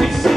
Peace.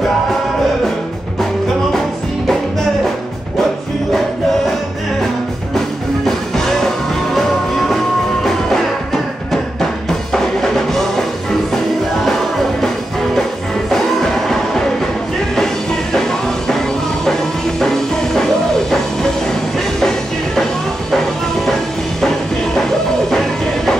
back.